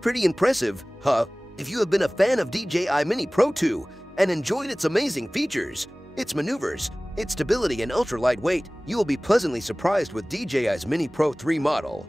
Pretty impressive, huh? If you have been a fan of DJI Mini Pro 2 and enjoyed its amazing features, its maneuvers, its stability and ultra lightweight, you will be pleasantly surprised with DJI's Mini Pro 3 model.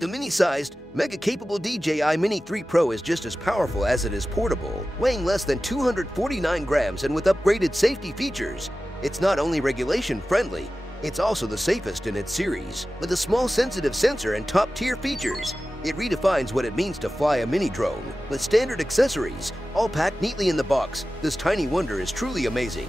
The mini-sized, mega-capable DJI Mini 3 Pro is just as powerful as it is portable, weighing less than 249 grams and with upgraded safety features. It's not only regulation-friendly, it's also the safest in its series. With a small sensitive sensor and top-tier features, it redefines what it means to fly a mini drone. With standard accessories, all packed neatly in the box, this tiny wonder is truly amazing.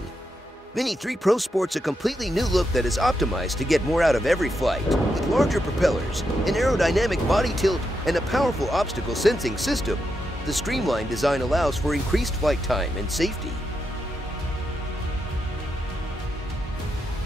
Mini 3 Pro sports a completely new look that is optimized to get more out of every flight. With larger propellers, an aerodynamic body tilt, and a powerful obstacle sensing system, the streamlined design allows for increased flight time and safety.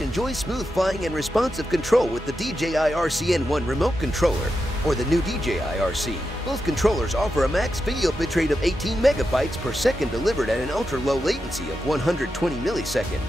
Enjoy smooth flying and responsive control with the DJI RCN1 remote controller or the new DJI RC. Both controllers offer a max video bitrate of 18 megabytes per second delivered at an ultra-low latency of 120 millisecond.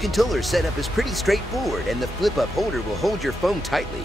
Controller setup is pretty straightforward and the flip-up holder will hold your phone tightly.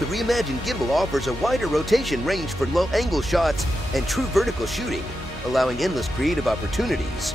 The reimagined gimbal offers a wider rotation range for low-angle shots and true vertical shooting, allowing endless creative opportunities.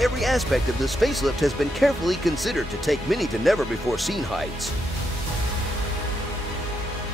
Every aspect of this facelift has been carefully considered to take Mini to never-before-seen heights.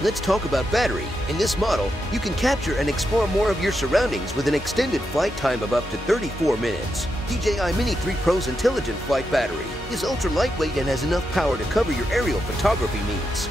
Let's talk about battery. In this model, you can capture and explore more of your surroundings with an extended flight time of up to 34 minutes. DJI Mini 3 Pro's intelligent flight battery is ultra lightweight and has enough power to cover your aerial photography needs.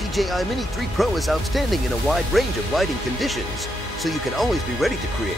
DJI Mini 3 Pro is outstanding in a wide range of lighting conditions, so you can always be ready to create.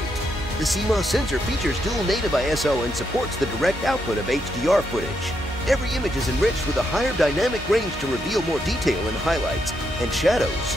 The CMOS sensor features dual native ISO and supports the direct output of HDR footage. Every image is enriched with a higher dynamic range to reveal more detail in highlights and shadows.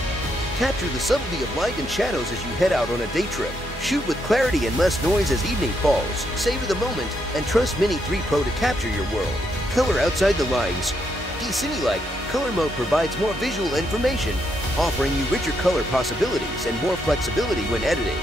Capture the subtlety of light and shadows as you head out on a day trip. Shoot with clarity and less noise as evening falls. Savor the moment and trust Mini 3 Pro to capture your world. Color outside the lines. D-Cine-like Color Mode provides more visual information, offering you richer color possibilities and more flexibility when editing.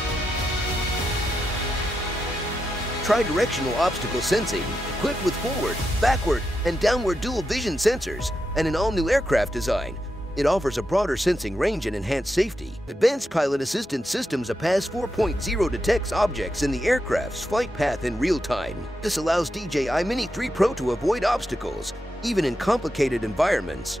Tri-directional obstacle sensing, equipped with forward, backward, and downward dual vision sensors, and an all-new aircraft design. It offers a broader sensing range and enhanced safety. Advanced Pilot Assistance Systems APAS 4.0 detects objects in the aircraft's flight path in real time. This allows DJI Mini 3 Pro to avoid obstacles even in complicated environments.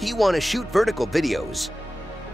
You want to shoot vertical videos?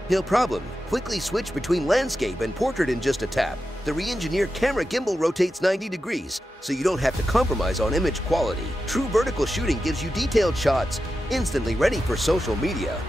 No problem. Quickly switch between landscape and portrait in just a tap. The re-engineered camera gimbal rotates 90 degrees, so you don't have to compromise on image quality. True vertical shooting gives you detailed shots, instantly ready for social media.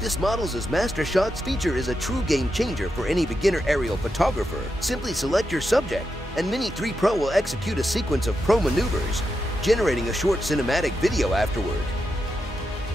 This model's Master Shots feature is a true game changer for any beginner aerial photographer. Simply select your subject, and Mini 3 Pro will execute a sequence of pro maneuvers, generating a short cinematic video afterward.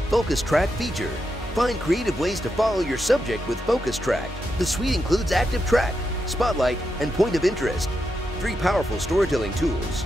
Focus Track feature. Find creative ways to follow your subject with Focus Track. The suite includes Active Track, Spotlight, and Point of Interest, three powerful storytelling tools.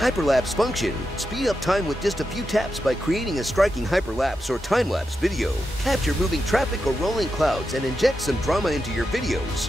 Hyperlapse function. Speed up time with just a few taps by creating a striking hyperlapse or time-lapse video. Capture moving traffic or rolling clouds and inject some drama into your videos.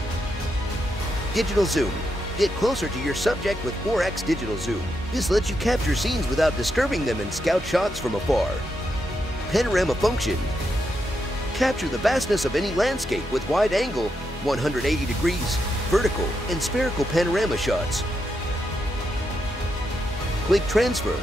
Digital zoom. Get closer to your subject with 4x digital zoom. This lets you capture scenes without disturbing them and scout shots from afar. Panorama function. Capture the vastness of any landscape with wide angle, 180 degrees, vertical, and spherical panorama shots. Quick Transfer.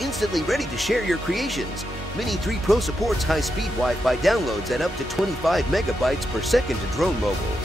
Instantly ready to share your creations. Mini 3 Pro supports high-speed Wi-Fi downloads at up to 25 megabytes per second to Drone Mobile.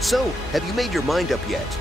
So, have you made your mind up yet?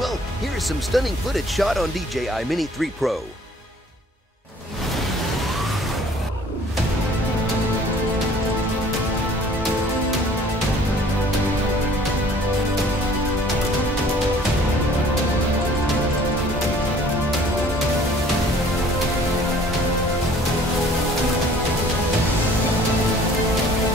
Well, here is some stunning footage shot on DJI Mini 3 Pro.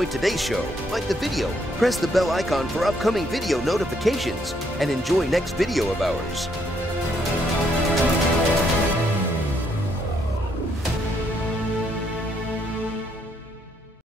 Enjoyed today's show, like the video, press the bell icon for upcoming video notifications, and enjoy next video of ours.